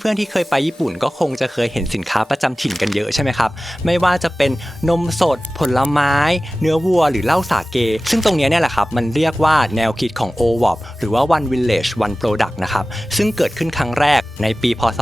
เพื่อนๆที่เคยไปญี่ปุ่นก็คงจะเคยเห็นสินค้าประจำถิ่นกันเยอะใช่ไหมครับ ไม่ว่าจะเป็นนมสด ผลไม้ เนื้อวัว หรือเหล้าสาเก ซึ่งตรงนี้เนี่ยแหละครับ มันเรียกว่าแนวคิดของ o w o p หรือว่า One Village One Product นะครับ ซึ่งเกิดขึ้นครั้งแรกในปีพศ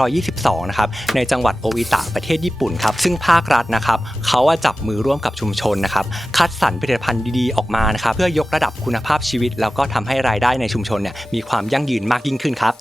2522 นะครับ ในจังหวัดโออิตะประเทศญี่ปุ่นครับ ซึ่งภาครัฐนะครับเขาอะจับมือร่วมกับชุมชนนะครับ คัดสรรผลิตภัณฑ์ดีๆ ออกมานะครับ เพื่อยกระดับคุณภาพชีวิต แล้วก็ทำให้รายได้ในชุมชนเนี่ยมีความยั่งยืนมากยิ่งขึ้นครับ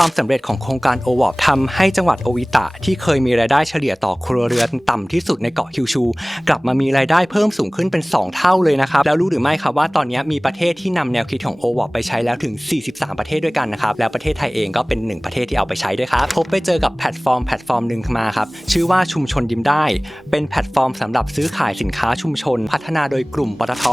ความสำเร็จของโครงการโอวอทำให้จังหวัดโอวิตะ ที่เคยมีรายได้เฉลี่ยต่อครัวเรือนต่ำที่สุดในเกาะคิวชู กลับมามีรายได้เพิ่มสูงขึ้นเป็น 2 เท่าเลยนะครับ แล้วรู้หรือไม่ครับว่าตอนนี้มีประเทศที่นำแนวคิดของโอวอไปใช้แล้วถึง 43 ประเทศด้วยกันนะครับ แล้วประเทศไทยเองก็เป็นหนึ่งประเทศที่เอาไปใช้ด้วยครับพบไปเจอกับแพลตฟอร์มแพลตฟอร์มหนึ่งมาครับชื่อว่าชุมชนยิ้มได้ เป็นแพลตฟอร์มสำหรับซื้อขายสินค้าชุมชน พัฒนาโดยกลุ่มปตท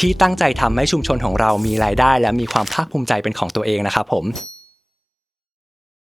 ที่ตั้งใจทำให้ชุมชนของเรามีรายได้ และมีความภาคภูมิใจเป็นของตัวเองนะครับผม